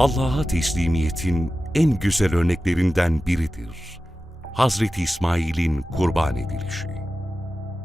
Allah'a teslimiyetin en güzel örneklerinden biridir. Hazreti İsmail'in kurban edilişi.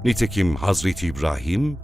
Nitekim Hazreti İbrahim,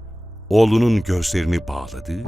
oğlunun gözlerini bağladı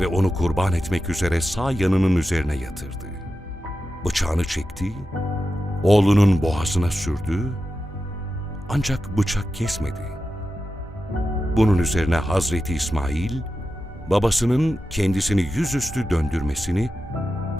ve onu kurban etmek üzere sağ yanının üzerine yatırdı. Bıçağını çekti, oğlunun boğazına sürdü, ancak bıçak kesmedi. Bunun üzerine Hazreti İsmail, babasının kendisini yüzüstü döndürmesini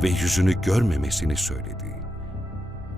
ve yüzünü görmemesini söyledi.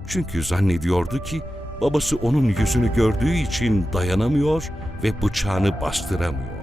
Çünkü zannediyordu ki babası onun yüzünü gördüğü için dayanamıyor ve bıçağını bastıramıyor.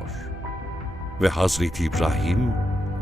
Ve Hazreti İbrahim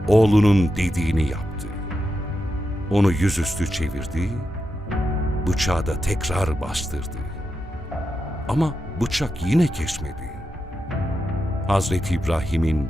oğlunun dediğini yaptı. Onu yüzüstü çevirdi, bıçağı da tekrar bastırdı. Ama bıçak yine kesmedi. Hazreti İbrahim'in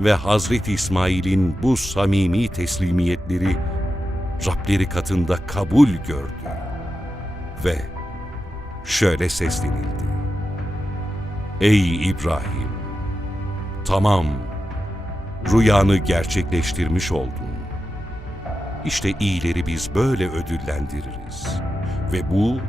ve Hazreti İsmail'in bu samimi teslimiyetleri Rableri katında kabul gördü. Ve şöyle seslenildi. Ey İbrahim! Tamam, rüyanı gerçekleştirmiş oldun. İşte iyileri biz böyle ödüllendiririz. Ve bu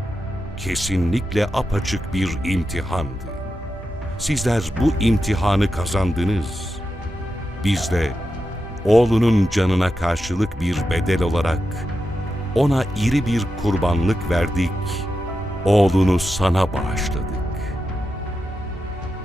kesinlikle apaçık bir imtihandı. Sizler bu imtihanı kazandınız. Biz de oğlunun canına karşılık bir bedel olarak ona iri bir kurbanlık verdik. Oğlunu sana bağışladık.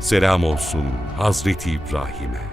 Selam olsun Hazreti İbrahim'e.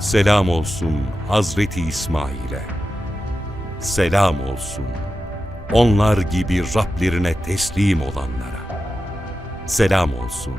Selam olsun Hazreti İsmail'e. Selam olsun onlar gibi Rablerine teslim olanlara. Selam olsun.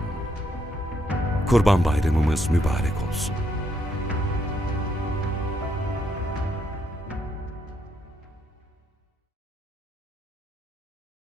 Kurban bayramımız mübarek olsun.